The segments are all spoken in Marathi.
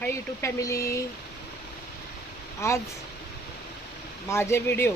हाय यूट्यूब फॅमिली आज माझे व्हिडिओ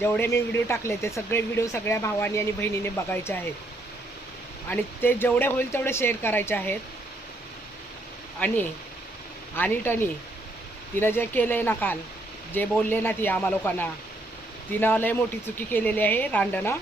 जेवढे मी व्हिडिओ टाकले ते सगळे व्हिडिओ सगळ्या भावानी आणि बहिणीने बघायचे आहेत. आणि ते जेवढे होईल तेवढे शेअर करायचे आहेत. आणि आणि टनी तिनं जे केलं आहे ना काल जे बोलले ना ती आम्हा लोकांना तिनं लय मोठी चुकी केलेली आहे रांडणं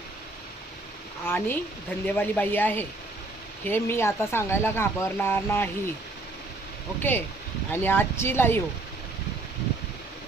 आणि धंदेवाली बाई आहे. हे मी आता सांगायला घाबरणार नाही. ओके? आणि आजची लाईव्ह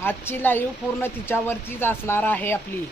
आजची लाईव्ह पूर्ण तिच्यावरतीच असणार आहे आपली.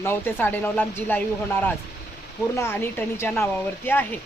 नऊ ते साडेनऊला आमची लाईव्ह होणार आज. पूर्ण आणि टनीच्या नावावरती आहे.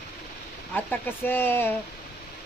आता कसं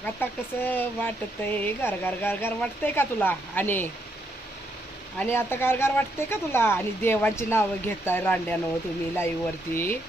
आता कसं वाटतंय? गारगार गारगार वाटतंय का तुला? आणि आणि आता गारगार वाटते का तुला? आणि देवांची नावं घेताय रांड्यानं तुम्ही लाईव्हवरती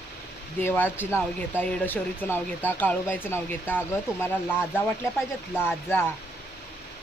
देवाची नाव घेता येडश्वरीचं नाव घेता काळूबाईचं नाव घेता. अगं तुम्हाला लाजा वाटल्या पाहिजेत लाजा.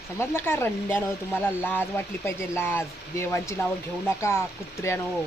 समजलं का रंड्यानं तुम्हाला लाज वाटली पाहिजे लाज? देवांची नावं घेऊ नका कुत्र्यानो.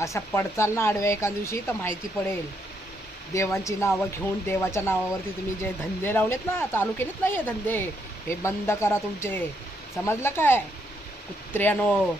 असा पडचाल ना आडव्या एका दिवशी तर माहिती पडेल. देवांची नावं घेऊन देवाच्या नावावरती तुम्ही जे धंदे लावलेत ना चालू केलेत ना हे धंदे. हे बंद करा तुमचे. समजलं काय? कुत्र्यानो.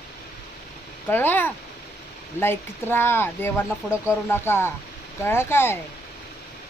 कळलं? लाईकीत राहा देवांना पुढं करू नका. कळलं काय?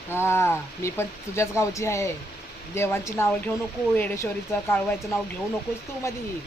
हा मी पण तुझ्याच गावची आहे. देवांची नावं घेऊ नको येडेश्वरीचं काळवायचं नाव घेऊ नकोस तू मधी.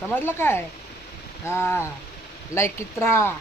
समजलं काय? हा. लाईकीत राहा.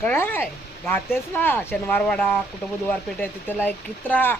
कळलं काय राहतेच ना शनिवारवाडा कुठं बुधवार पेठ आहे तिथे लायकीत राहा.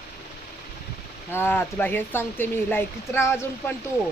हा तुला हेच सांगते मी लायकीत राहा अजून पण तू.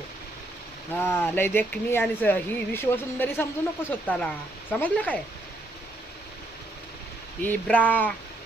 हा लय देख मी आणि ही विश्वसुंदरी समजू नको स्वतःला. समजलं काय? ही ब्रा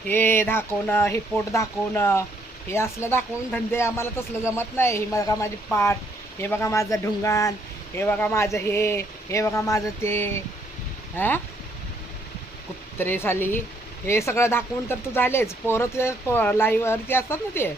हे दाखवणं हे पोट दाखवणं हे असलं दाखवून धंदे आम्हाला तसलं जमत नाही. हे बघा माझी पाठ हे बघा माझं ढुंगाण हे बघा माझं हे हे बघा माझं ते. हा? कुत्रे साली. हे सगळं दाखवून तर तू झालेच. पोरं तुझ्या पो लाईवरती असतात ना ते.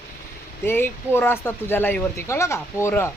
ते पोरं असतात तुझ्या लाईवरती. कळलं का? पोरं.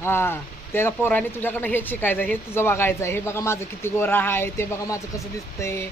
हां. त्या पोराने तुझ्याकडनं हेच शिकायचं हे तुझं बघायचं. हे बघा माझं किती गोरा आहे. ते बघा माझं कसं दिसतंय.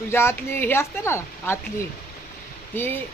तुझ्या आतली हे असते ना आतली. ती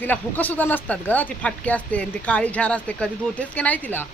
तिला हुकं सुद्धा नसतात ग. ती फाटकी असते आणि ती काळी झार असते. कधी धुतेच की नाही तिला?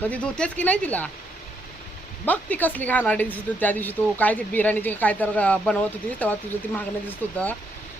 कधी धुतेच की नाही तिला? बघ ती कसली घाणाडी दिसत होती त्या दिवशी तू. काय ती बिर्याणीची काय तर बनवत होती तेव्हा तुझं ती मागणं दिसत होतं.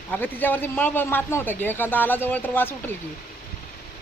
अगं तिच्यावरती मळ ब- मात नव्हता की. एखादा आला जवळ तर वास उठल की.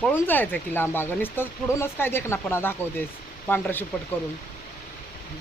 पळून जायचं की लांब अगं. नुसतं पुढूनच काय देखणापणा दाखवतेस पांढरं शिपट करून.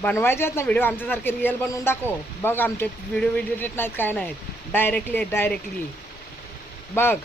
बनवायचे आहेत ना व्हिडिओ आमच्यासारखे रिअल बनवून दाखव. बघ आमचे व्हिडिओ व्हिडिओ नाहीत काय नाहीत. डायरेक्टली डायरेक्टली बघ